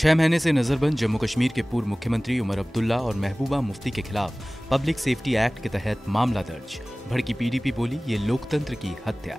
छह महीने से नजरबंद जम्मू कश्मीर के पूर्व मुख्यमंत्री उमर अब्दुल्ला और महबूबा मुफ्ती के खिलाफ पब्लिक सेफ्टी एक्ट के तहत मामला दर्ज। भड़की पीडीपी बोली, ये लोकतंत्र की हत्या।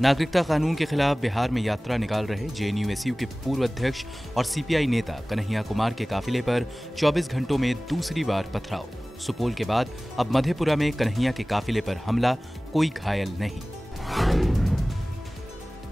नागरिकता कानून के खिलाफ बिहार में यात्रा निकाल रहे जेएनयू के पूर्व अध्यक्ष और सीपीआई नेता कन्हैया कुमार के काफिले पर 24 घंटों में दूसरी बार पथराव। सुपोल के बाद अब मधेपुरा में कन्हैया के काफिले पर हमला, कोई घायल नहीं।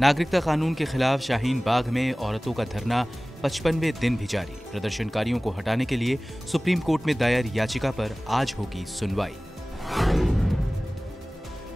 नागरिकता कानून के खिलाफ शाहीन बाग में औरतों का धरना पचपनवे दिन भी जारी। प्रदर्शनकारियों को हटाने के लिए सुप्रीम कोर्ट में दायर याचिका पर आज होगी सुनवाई।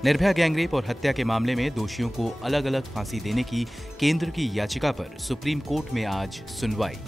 निर्भया गैंगरेप और हत्या के मामले में दोषियों को अलग अलग फांसी देने की केंद्र की याचिका पर सुप्रीम कोर्ट में आज सुनवाई।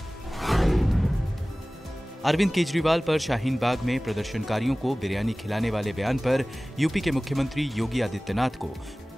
अरविंद केजरीवाल पर शाहीन बाग में प्रदर्शनकारियों को बिरयानी खिलाने वाले बयान पर यूपी के मुख्यमंत्री योगी आदित्यनाथ को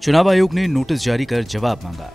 चुनाव आयोग ने नोटिस जारी कर जवाब मांगा।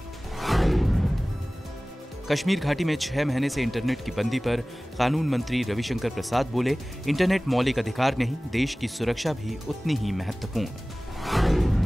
कश्मीर घाटी में छह महीने से इंटरनेट की बंदी पर कानून मंत्री रविशंकर प्रसाद बोले, इंटरनेट मौलिक अधिकार नहीं, देश की सुरक्षा भी उतनी ही महत्वपूर्ण।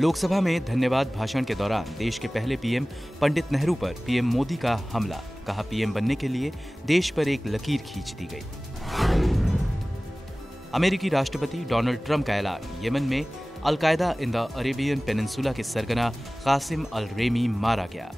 लोकसभा में धन्यवाद भाषण के दौरान देश के पहले पीएम पंडित नेहरू पर पीएम मोदी का हमला, कहा पीएम बनने के लिए देश पर एक लकीर खींच दी गई। अमेरिकी राष्ट्रपति डोनाल्ड ट्रंप का ऐलान, यमन में Al Qaeda in the Arabian Peninsula के सरगना कासिम अल रेमी मारा गया।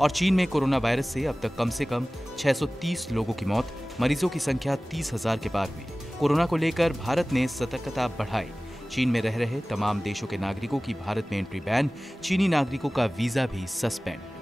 और चीन में कोरोना वायरस से अब तक कम से कम 630 लोगों की मौत, मरीजों की संख्या तीस हज़ार के पार हुई। कोरोना को लेकर भारत ने सतर्कता बढ़ाई। चीन में रह रहे तमाम देशों के नागरिकों की भारत में एंट्री बैन चीनी नागरिकों का वीज़ा भी सस्पेंड